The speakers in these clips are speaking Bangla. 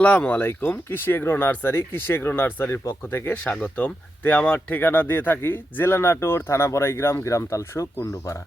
আসসালামু আলাইকুম, কৃষি এগ্রো নার্সারি, কৃষি এগ্রো নার্সারির পক্ষ থেকে স্বাগতম। তে আমার ঠিকানা দিয়ে থাকি জেলা নাটোর, থানা বড়াই গ্রাম গ্রাম তালসু কুন্ডুপাড়া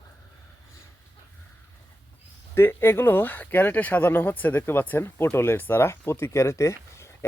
তে এগুলো ক্যারেটে সাজানো হচ্ছে, দেখতে পাচ্ছেন, পটলের চারা। প্রতি ক্যারেটে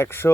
একশো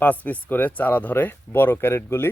পাঁচ পিস করে চারা ধরে বড় ক্যারেটগুলি।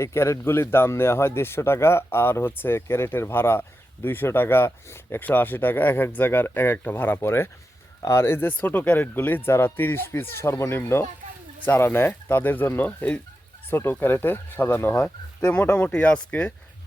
এই ক্যারেটগুলির দাম নেওয়া হয় দেড়শো টাকা, আর হচ্ছে ক্যারেটের ভাড়া দুইশো টাকা, একশো আশি টাকা, এক এক জায়গার এক একটা ভাড়া পড়ে। আর এই যে ছোট ক্যারেটগুলি যারা তিরিশ পিস সর্বনিম্ন চারা নেয়, তাদের জন্য এই ছোট ক্যারেটে সাজানো হয়। তো মোটামুটি আজকে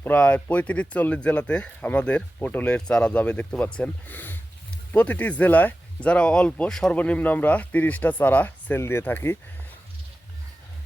প্রায় পঁয়ত্রিশ চল্লিশ জেলাতে আমাদের পটলের চারা যাবে, দেখতে পাচ্ছেন। প্রতিটি জেলায় যারা অল্প, সর্বনিম্ন আমরা তিরিশটা চারা সেল দিয়ে থাকি।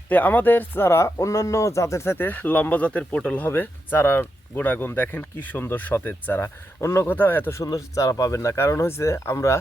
তে আমাদের চারা অন্যান্য জাতের সাথে লম্বা জাতের পটল হবে। চারার গুণাগুণ দেখেন কি সুন্দর সতেজ চারা। অন্য কোথাও এত সুন্দর চারা পাবেন না। কারণ হচ্ছে আমরা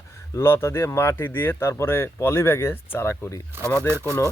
লতা দিয়ে মাটি দিয়ে তারপরে পলি ব্যাগে চারা করি। আমাদের কোনো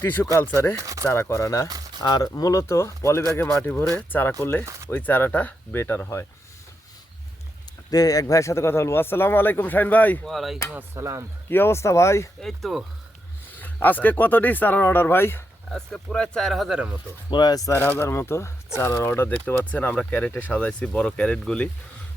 টিস্যু কালচারে চারা করা না। আর মূলত পলি ব্যাগে মাটি ভরে চারা করলে ওই চারাটা বেটার হয়। তে এক ভাইয়ের সাথে কথা বলব। আসসালামু আলাইকুম শাহিন ভাই। ওয়ালাইকুম আসসালাম। কি অবস্থা ভাই? এই তো আজকে কত কতটি চারার অর্ডার ভাই? আজকে প্রায় চার হাজারের মতো। প্রায় চার হাজার মতো চারার অর্ডার দেখতে পাচ্ছেন আমরা ক্যারেটে সাজাইছি বড় ক্যারেটগুলি।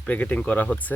প্যাকেটিং করা হচ্ছে।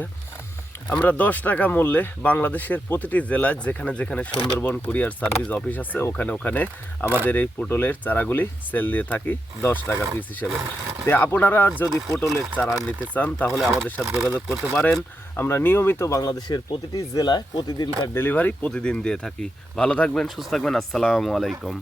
আমরা দশ টাকা মূল্যে বাংলাদেশের প্রতিটি জেলায় যেখানে যেখানে সুন্দরবন কুরিয়ার সার্ভিস অফিস আছে, ওখানে ওখানে আমাদের এই পটলের চারাগুলি সেল দিয়ে থাকি দশ টাকা পিস হিসেবে। তো আপনারা যদি পটলের চারা নিতে চান, তাহলে আমাদের সাথে যোগাযোগ করতে পারেন। আমরা নিয়মিত বাংলাদেশের প্রতিটি জেলায় প্রতিদিনকার ডেলিভারি প্রতিদিন দিয়ে থাকি। ভালো থাকবেন, সুস্থ থাকবেন, আসসালামু আলাইকুম।